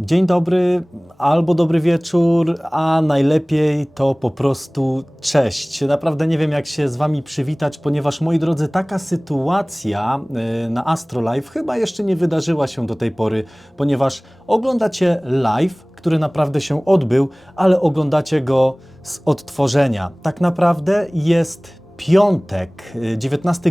Dzień dobry albo dobry wieczór, a najlepiej to po prostu cześć. Naprawdę nie wiem, jak się z Wami przywitać, ponieważ moi drodzy, taka sytuacja y, na Astrolife chyba jeszcze nie wydarzyła się do tej pory, ponieważ oglądacie live, który naprawdę się odbył, ale oglądacie go z odtworzenia. Tak naprawdę jest piątek, y, 19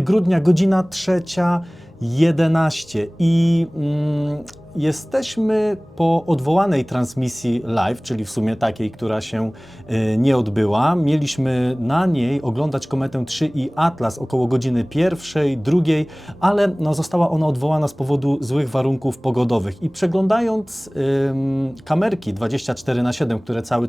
grudnia, godzina trzecia. 11 i mm, jesteśmy po odwołanej transmisji live, czyli w sumie takiej, która się y, nie odbyła. Mieliśmy na niej oglądać kometę 3 i Atlas około godziny pierwszej, drugiej, ale no, została ona odwołana z powodu złych warunków pogodowych. I przeglądając ym, kamerki 24 na 7, które cały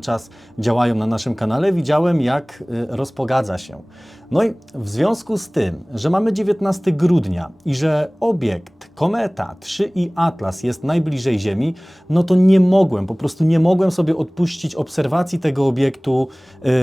czas działają na naszym kanale, widziałem jak y, rozpogadza się. No i w związku z tym, że mamy 19 grudnia i że obiekt kometa 3 i Atlas jest najbliżej Ziemi, no to nie mogłem, po prostu nie mogłem sobie odpuścić obserwacji tego obiektu.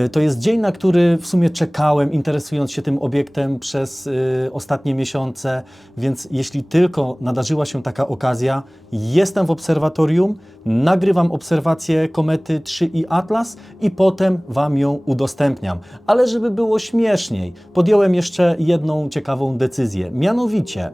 Y, To jest dzień, na który w sumie czekałem, interesując się tym obiektem przez y, ostatnie miesiące, więc jeśli tylko nadarzyła się taka okazja, jestem w obserwatorium, nagrywam obserwację komety 3 i Atlas i potem Wam ją udostępniam. Ale żeby było śmieszniej, podjąłem jeszcze jedną ciekawą decyzję. Mianowicie,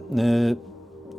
y,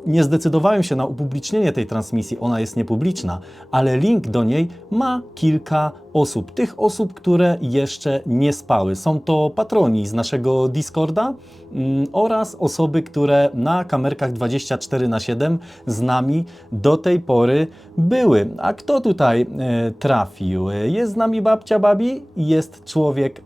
nie zdecydowałem się na upublicznienie tej transmisji, ona jest niepubliczna, ale link do niej ma kilka osób. Tych osób, które jeszcze nie spały. Są to patroni z naszego Discorda mm, oraz osoby, które na kamerkach 24 na 7 z nami do tej pory były. A kto tutaj e, trafił? Jest z nami babcia Babi, jest człowiek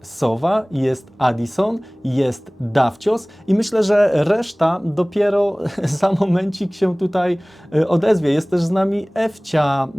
Sowa, jest Addison, jest Dawcios i myślę, że reszta dopiero za momencik się tutaj e, odezwie. Jest też z nami Ewcia, e,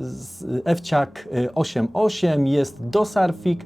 z- Ewciak e, 88, jest Dosarfik,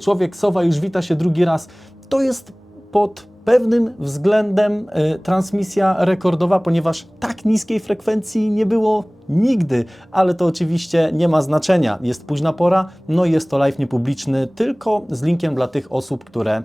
człowiek Sowa już wita się drugi raz. To jest pod pewnym względem transmisja rekordowa, ponieważ tak niskiej frekwencji nie było nigdy, ale to oczywiście nie ma znaczenia. Jest późna pora, no i jest to live niepubliczny, tylko z linkiem dla tych osób, które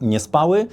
nie spały. Y,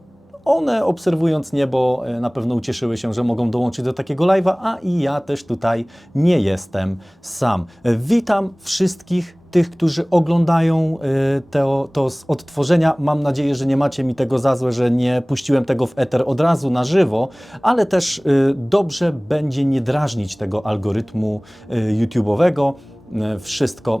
One obserwując niebo e, na pewno ucieszyły się, że mogą dołączyć do takiego live'a, a i ja też tutaj nie jestem sam. E, Witam wszystkich tych, którzy oglądają e, to, to z odtworzenia. Mam nadzieję, że nie macie mi tego za złe, że nie puściłem tego w eter od razu na żywo, ale też dobrze będzie nie drażnić tego algorytmu YouTube'owego. E, Wszystko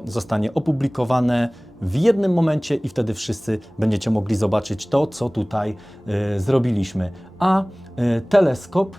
zostanie opublikowane w jednym momencie i wtedy wszyscy będziecie mogli zobaczyć to, co tutaj e, zrobiliśmy. A e, teleskop,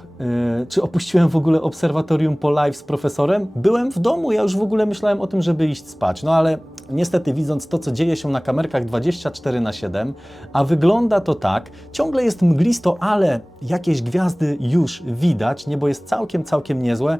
czy opuściłem w ogóle obserwatorium po live z profesorem? Byłem w domu, ja już w ogóle myślałem o tym, żeby iść spać, no ale niestety widząc to, co dzieje się na kamerkach 24 na 7, a wygląda to tak, ciągle jest mglisto, ale jakieś gwiazdy już widać, niebo jest całkiem, całkiem niezłe,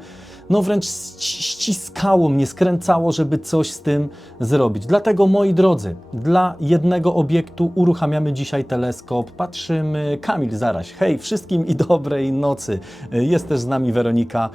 no wręcz ści- ściskało mnie, skręcało, żeby coś z tym zrobić. Dlatego, moi drodzy, dla jednego obiektu uruchamiamy dzisiaj teleskop, patrzymy. Kamil Zaraś, hej, wszystkim i dobrej nocy. Jest też z nami Weronika.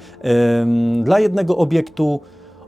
Dla jednego obiektu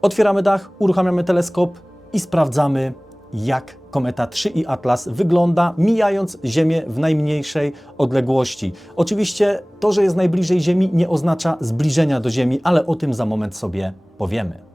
otwieramy dach, uruchamiamy teleskop i sprawdzamy, jak kometa 3 i Atlas wygląda, mijając Ziemię w najmniejszej odległości. Oczywiście to, że jest najbliżej Ziemi, nie oznacza zbliżenia do Ziemi, ale o tym za moment sobie powiemy.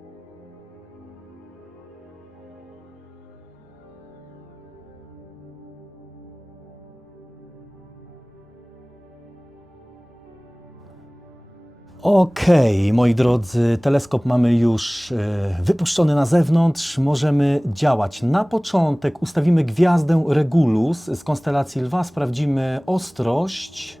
Okej, moi drodzy, teleskop mamy już e, wypuszczony na zewnątrz. Możemy działać. Na początek ustawimy gwiazdę Regulus z konstelacji Lwa, sprawdzimy ostrość,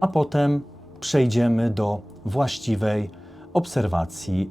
a potem przejdziemy do właściwej obserwacji.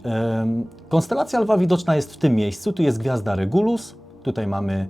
Konstelacja Lwa widoczna jest w tym miejscu. Tu jest gwiazda Regulus, tutaj mamy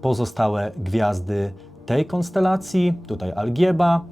pozostałe gwiazdy tej konstelacji, tutaj Algieba,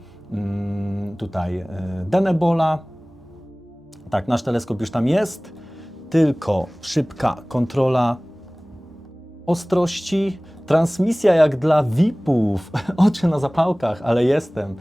tutaj e, Denebola. Tak, nasz teleskop już tam jest, tylko szybka kontrola ostrości. Transmisja jak dla VIP-ów, oczy na zapałkach, ale jestem.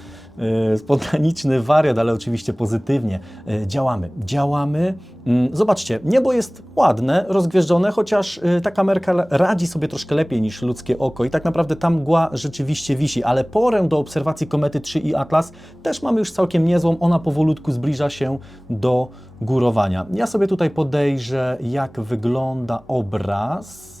Yy, Spontaniczny wariat, ale oczywiście pozytywnie. Yy, Działamy, działamy. Mm, Zobaczcie, niebo jest ładne, rozgwieżdżone, chociaż yy, ta kamerka radzi sobie troszkę lepiej niż ludzkie oko i tak naprawdę ta mgła rzeczywiście wisi, ale porę do obserwacji komety 3 i Atlas też mamy już całkiem niezłą, ona powolutku zbliża się do górowania. Ja sobie tutaj podejrzę, jak wygląda obraz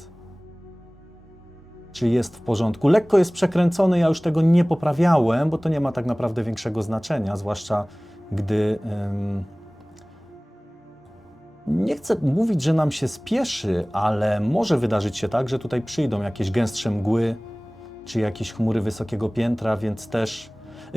czy jest w porządku. Lekko jest przekręcony, ja już tego nie poprawiałem, bo to nie ma tak naprawdę większego znaczenia, zwłaszcza gdy. ym, nie chcę mówić, że nam się spieszy, ale może wydarzyć się tak, że tutaj przyjdą jakieś gęstsze mgły, czy jakieś chmury wysokiego piętra, więc też,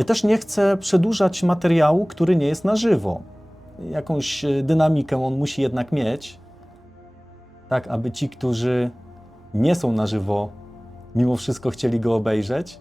też nie chcę przedłużać materiału, który nie jest na żywo. Jakąś e, dynamikę on musi jednak mieć, tak aby ci, którzy nie są na żywo, mimo wszystko chcieli go obejrzeć.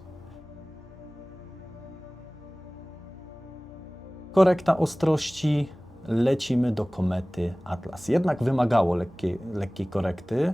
Korekta ostrości, lecimy do komety Atlas. Jednak wymagało lekkiej, lekkiej korekty.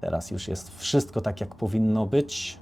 Teraz już jest wszystko tak, jak powinno być.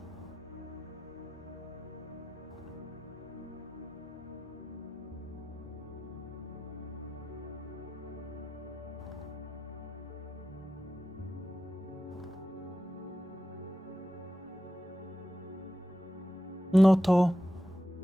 No to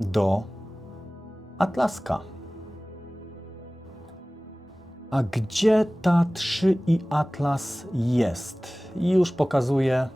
do Atlaska. A gdzie ta 3 i Atlas jest? I już pokazuję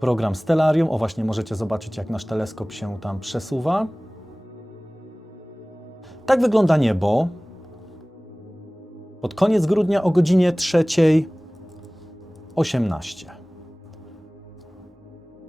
program Stellarium. O właśnie, możecie zobaczyć, jak nasz teleskop się tam przesuwa. Tak wygląda niebo. Pod koniec grudnia o godzinie 3.18.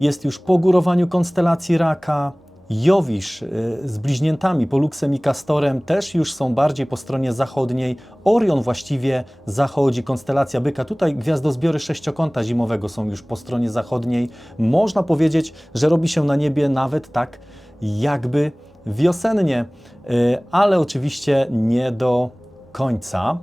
Jest już po górowaniu konstelacji Raka. Jowisz y, z bliźniętami Poluksem i Kastorem też już są bardziej po stronie zachodniej. Orion właściwie zachodzi, konstelacja Byka. Tutaj gwiazdozbiory sześciokąta zimowego są już po stronie zachodniej. Można powiedzieć, że robi się na niebie nawet tak jakby wiosennie, y, ale oczywiście nie do końca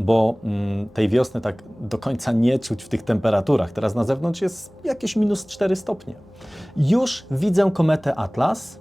bo mm, tej wiosny tak do końca nie czuć w tych temperaturach. Teraz na zewnątrz jest jakieś minus 4 stopnie. Już widzę kometę Atlas.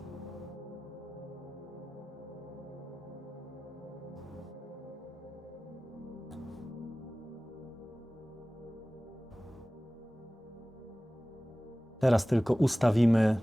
Teraz tylko ustawimy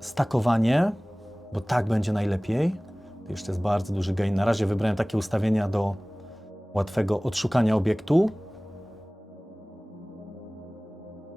stakowanie, bo tak będzie najlepiej. Jeszcze jest bardzo duży gain. Na razie wybrałem takie ustawienia do łatwego odszukania obiektu.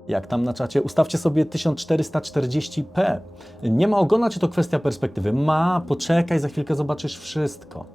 Jak tam na czacie? Ustawcie sobie 1440p. Nie ma ogona, czy to kwestia perspektywy? Ma, poczekaj, za chwilkę zobaczysz wszystko.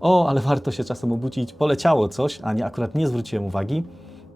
O, ale warto się czasem obudzić. Poleciało coś, a nie, akurat nie zwróciłem uwagi.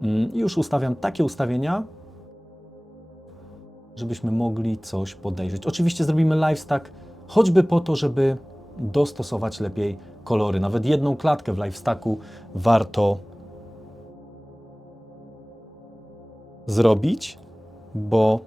Mm, już ustawiam takie ustawienia, żebyśmy mogli coś podejrzeć. Oczywiście zrobimy live stack, choćby po to, żeby dostosować lepiej kolory. Nawet jedną klatkę w livestacku warto zrobić, bo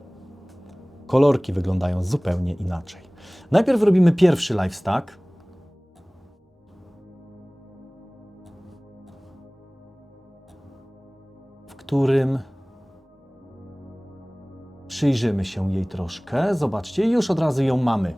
kolorki wyglądają zupełnie inaczej. Najpierw robimy pierwszy livestack. w którym przyjrzymy się jej troszkę. Zobaczcie, już od razu ją mamy.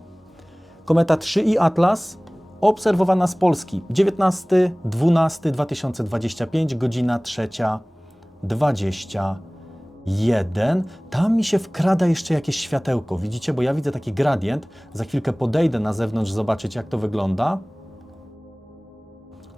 Kometa 3 i Atlas obserwowana z Polski 19-12-2025, godzina 3.21. Tam mi się wkrada jeszcze jakieś światełko, widzicie? Bo ja widzę taki gradient. Za chwilkę podejdę na zewnątrz zobaczyć, jak to wygląda.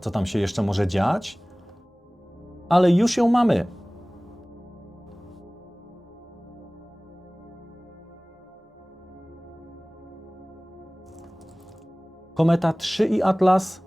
Co tam się jeszcze może dziać. Ale już ją mamy. Kometa 3 i Atlas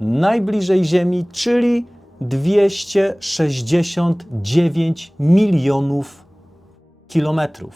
najbliżej Ziemi, czyli 269 milionów kilometrów.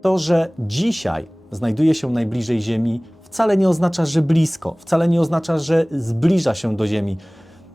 To, że dzisiaj znajduje się najbliżej Ziemi, wcale nie oznacza, że blisko, wcale nie oznacza, że zbliża się do Ziemi.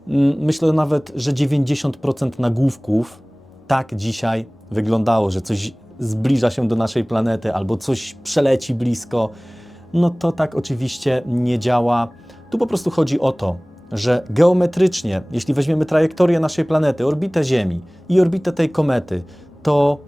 Mm, Myślę nawet, że 90% nagłówków tak dzisiaj wyglądało, że coś zbliża się do naszej planety albo coś przeleci blisko. No to tak oczywiście nie działa. Tu po prostu chodzi o to, że geometrycznie, jeśli weźmiemy trajektorię naszej planety, orbitę Ziemi i orbitę tej komety, to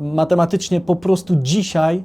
matematycznie po prostu dzisiaj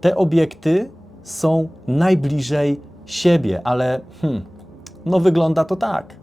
te obiekty są najbliżej siebie, ale hmm, no wygląda to tak.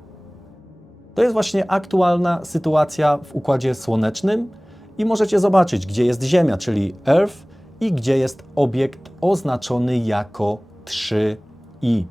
To jest właśnie aktualna sytuacja w Układzie Słonecznym i możecie zobaczyć, gdzie jest Ziemia, czyli Earth i gdzie jest obiekt oznaczony jako 3i.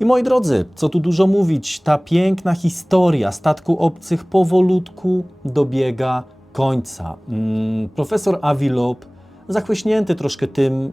I moi drodzy, co tu dużo mówić, ta piękna historia statku obcych powolutku dobiega końca. Mm, Profesor Avilop, zachłyśnięty troszkę tym,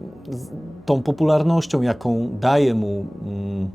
tą popularnością, jaką daje mu mm,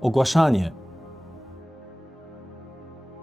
ogłaszanie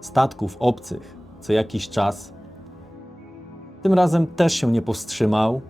statków obcych co jakiś czas, tym razem też się nie powstrzymał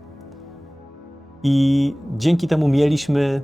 i dzięki temu mieliśmy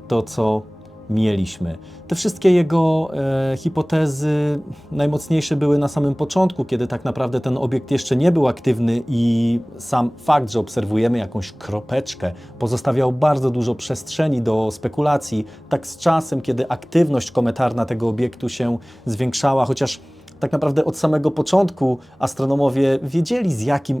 to, co mieliśmy. Te wszystkie jego e, hipotezy najmocniejsze były na samym początku, kiedy tak naprawdę ten obiekt jeszcze nie był aktywny i sam fakt, że obserwujemy jakąś kropeczkę, pozostawiał bardzo dużo przestrzeni do spekulacji. Tak z czasem, kiedy aktywność kometarna tego obiektu się zwiększała, chociaż tak naprawdę od samego początku astronomowie wiedzieli, z jakim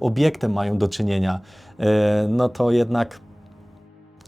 obiektem mają do czynienia, e, no to jednak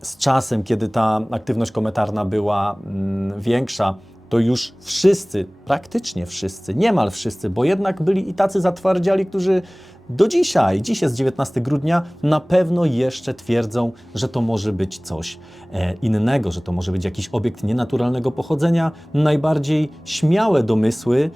z czasem, kiedy ta aktywność kometarna była mm, większa, to już wszyscy, praktycznie wszyscy, niemal wszyscy, bo jednak byli i tacy zatwardziali, którzy do dzisiaj, dziś jest 19 grudnia, na pewno jeszcze twierdzą, że to może być coś e, innego, że to może być jakiś obiekt nienaturalnego pochodzenia. Najbardziej śmiałe domysły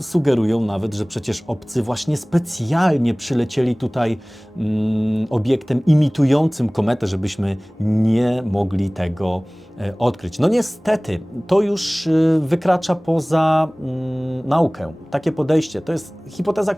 sugerują nawet, że przecież obcy właśnie specjalnie przylecieli tutaj mm, obiektem imitującym kometę, żebyśmy nie mogli tego e, odkryć. No niestety, to już e, wykracza poza mm, naukę. Takie podejście to jest hipoteza,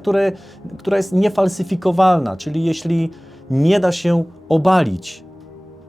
która jest niefalsyfikowalna, czyli jeśli nie da się obalić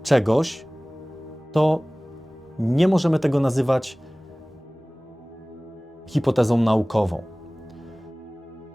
czegoś, to nie możemy tego nazywać hipotezą naukową.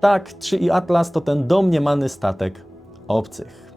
Tak, 3 i Atlas to ten domniemany statek obcych.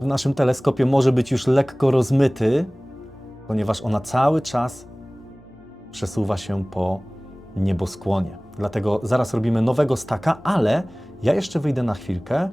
W naszym teleskopie może być już lekko rozmyty, ponieważ ona cały czas przesuwa się po nieboskłonie. Dlatego zaraz robimy nowego staka, ale ja jeszcze wyjdę na chwilkę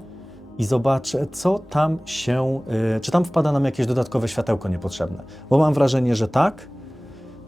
i zobaczę, co tam się, y, czy tam wpada nam jakieś dodatkowe światełko niepotrzebne. Bo mam wrażenie, że tak,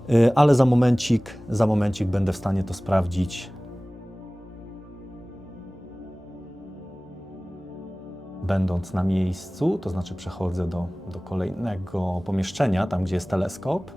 y, ale za momencik, za momencik będę w stanie to sprawdzić. Będąc na miejscu, to znaczy przechodzę do, do kolejnego pomieszczenia, tam gdzie jest teleskop.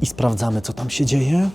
I sprawdzamy, co tam się dzieje.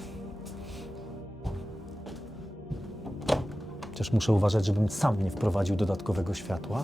Chociaż muszę uważać, żebym sam nie wprowadził dodatkowego światła.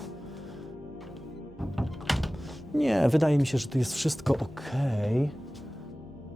Nie, wydaje mi się, że tu jest wszystko ok.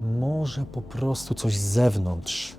Może po prostu coś z zewnątrz.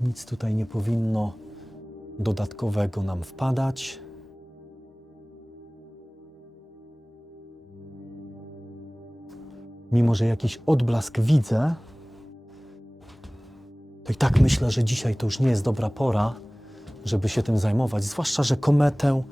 Nic tutaj nie powinno dodatkowego nam wpadać. Mimo, że jakiś odblask widzę, to i tak myślę, że dzisiaj to już nie jest dobra pora, żeby się tym zajmować. Zwłaszcza, że kometę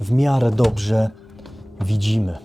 w miarę dobrze widzimy.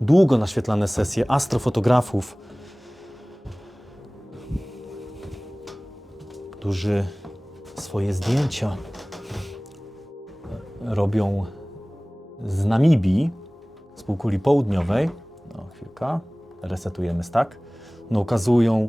Długo naświetlane sesje astrofotografów, którzy swoje zdjęcia robią z Namibii, z półkuli południowej. No, chwilka, resetujemy stack. No, okazują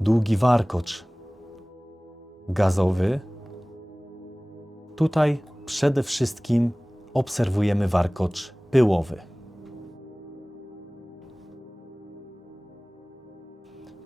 długi warkocz gazowy. Tutaj przede wszystkim obserwujemy warkocz pyłowy.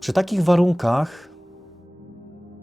Przy takich warunkach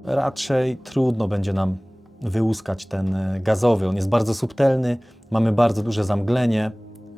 raczej trudno będzie nam wyłuskać ten gazowy. On jest bardzo subtelny, mamy bardzo duże zamglenie,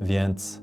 więc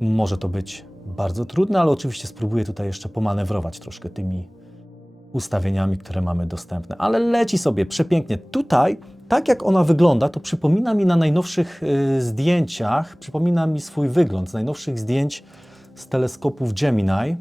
może to być bardzo trudne, ale oczywiście spróbuję tutaj jeszcze pomanewrować troszkę tymi ustawieniami, które mamy dostępne. Ale leci sobie przepięknie. Tutaj, tak jak ona wygląda, to przypomina mi na najnowszych y, zdjęciach, przypomina mi swój wygląd z najnowszych zdjęć z teleskopów Gemini.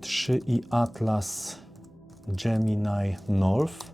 3 i Atlas Gemini North.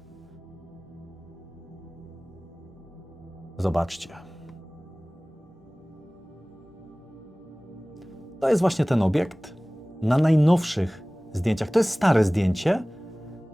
Zobaczcie. To jest właśnie ten obiekt na najnowszych zdjęciach. To jest stare zdjęcie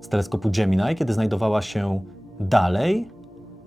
z teleskopu Gemini, kiedy znajdowała się dalej,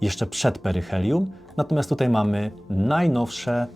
jeszcze przed peryhelium. Natomiast tutaj mamy najnowsze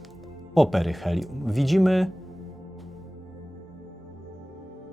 po peryhelium. Widzimy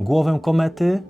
głowę komety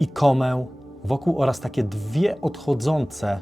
i komę wokół oraz takie dwie odchodzące,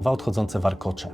dwa odchodzące warkocze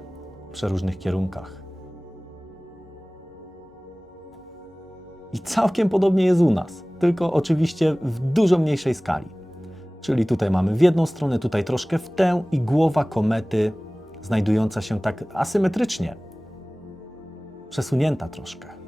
w przeróżnych kierunkach. I całkiem podobnie jest u nas, tylko oczywiście w dużo mniejszej skali. Czyli tutaj mamy w jedną stronę, tutaj troszkę w tę i głowa komety znajdująca się tak asymetrycznie, przesunięta troszkę.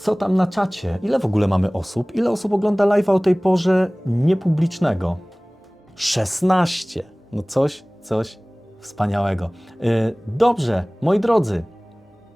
Co tam na czacie? Ile w ogóle mamy osób? Ile osób ogląda live'a o tej porze niepublicznego? 16. No coś, coś wspaniałego. Yy, Dobrze, moi drodzy.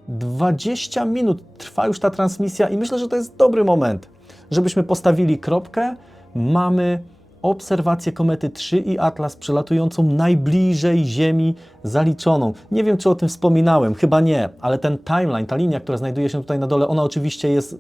20 minut trwa już ta transmisja i myślę, że to jest dobry moment, żebyśmy postawili kropkę. Mamy obserwację komety 3 i Atlas przelatującą najbliżej Ziemi zaliczoną. Nie wiem, czy o tym wspominałem, chyba nie, ale ten timeline, ta linia, która znajduje się tutaj na dole, ona oczywiście jest y,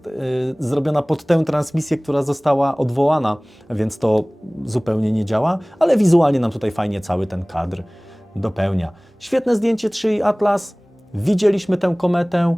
zrobiona pod tę transmisję, która została odwołana, więc to zupełnie nie działa, ale wizualnie nam tutaj fajnie cały ten kadr dopełnia. Świetne zdjęcie 3 i Atlas. Widzieliśmy tę kometę.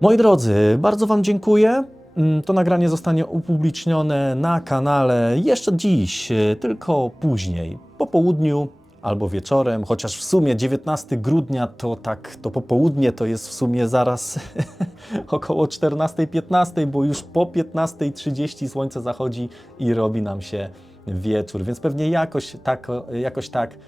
Moi drodzy, bardzo Wam dziękuję. Mm, To nagranie zostanie upublicznione na kanale jeszcze dziś, y, tylko później, po południu albo wieczorem, chociaż w sumie 19 grudnia to tak, to popołudnie to jest w sumie zaraz około 14-15, bo już po 15.30 słońce zachodzi i robi nam się wieczór, więc pewnie jakoś tak, jakoś tak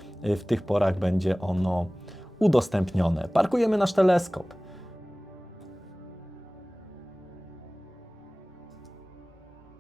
y, w tych porach będzie ono udostępnione. Parkujemy nasz teleskop.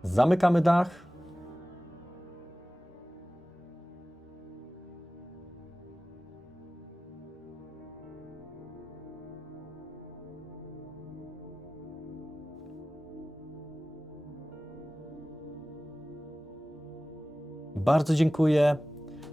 Zamykamy dach. Bardzo dziękuję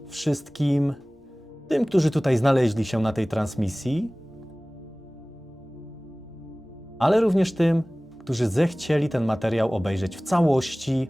wszystkim tym, którzy tutaj znaleźli się na tej transmisji, ale również tym, którzy zechcieli ten materiał obejrzeć w całości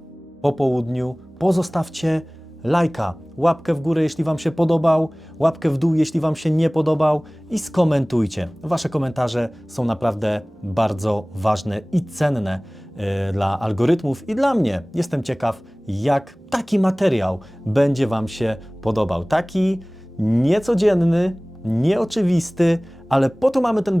po południu. Pozostawcie lajka, łapkę w górę, jeśli Wam się podobał, łapkę w dół, jeśli Wam się nie podobał i skomentujcie. Wasze komentarze są naprawdę bardzo ważne i cenne e, dla algorytmów i dla mnie. Jestem ciekaw, jak taki materiał będzie Wam się podobał. Taki niecodzienny, nieoczywisty, ale po to mamy ten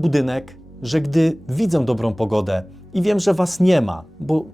budynek, że gdy widzę dobrą pogodę i wiem, że Was nie ma, bo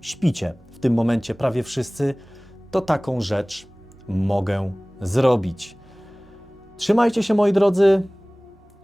śpicie w tym momencie prawie wszyscy, to taką rzecz mogę zrobić. Trzymajcie się, moi drodzy.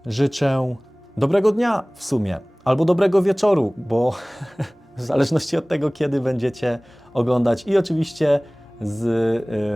Życzę dobrego dnia w sumie, albo dobrego wieczoru, bo w zależności od tego, kiedy będziecie oglądać. I oczywiście z,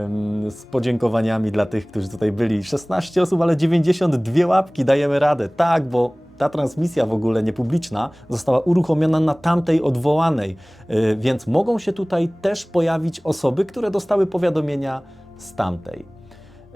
ym, z podziękowaniami dla tych, którzy tutaj byli. 16 osób, ale 92 łapki, dajemy radę. Tak, bo ta transmisja w ogóle niepubliczna została uruchomiona na tamtej odwołanej, yy, więc mogą się tutaj też pojawić osoby, które dostały powiadomienia z tamtej.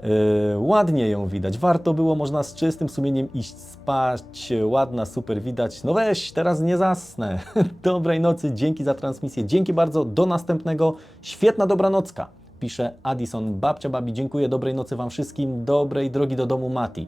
Yy, ładnie ją widać. Warto było, można z czystym sumieniem iść spać. Ładna, super widać. No weź, teraz nie zasnę. Dobrej nocy, dzięki za transmisję. Dzięki bardzo, do następnego. Świetna dobranocka. Pisze Addison. Babcia Babi, dziękuję. Dobrej nocy Wam wszystkim. Dobrej drogi do domu Mati.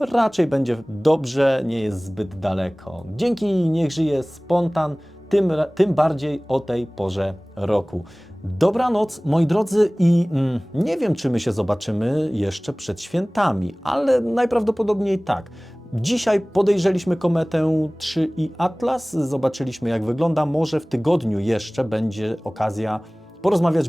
Raczej będzie dobrze, nie jest zbyt daleko. Dzięki, niech żyje spontan, tym, tym bardziej o tej porze roku. Dobranoc, moi drodzy, i mm, nie wiem, czy my się zobaczymy jeszcze przed świętami, ale najprawdopodobniej tak. Dzisiaj podejrzeliśmy kometę 3 i Atlas, zobaczyliśmy jak wygląda. Może w tygodniu jeszcze będzie okazja porozmawiać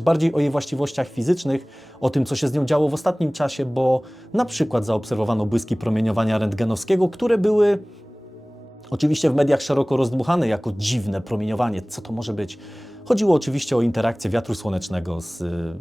bardziej o jej właściwościach fizycznych, o tym, co się z nią działo w ostatnim czasie, bo na przykład zaobserwowano błyski promieniowania rentgenowskiego, które były Oczywiście w mediach szeroko rozdmuchane jako dziwne promieniowanie. Co to może być? Chodziło oczywiście o interakcję wiatru słonecznego z y,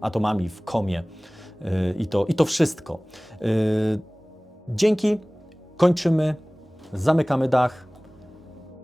atomami w komie y, i, to, i to wszystko. Y, dzięki, kończymy, zamykamy dach.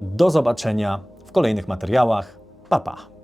Do zobaczenia w kolejnych materiałach. Pa, pa.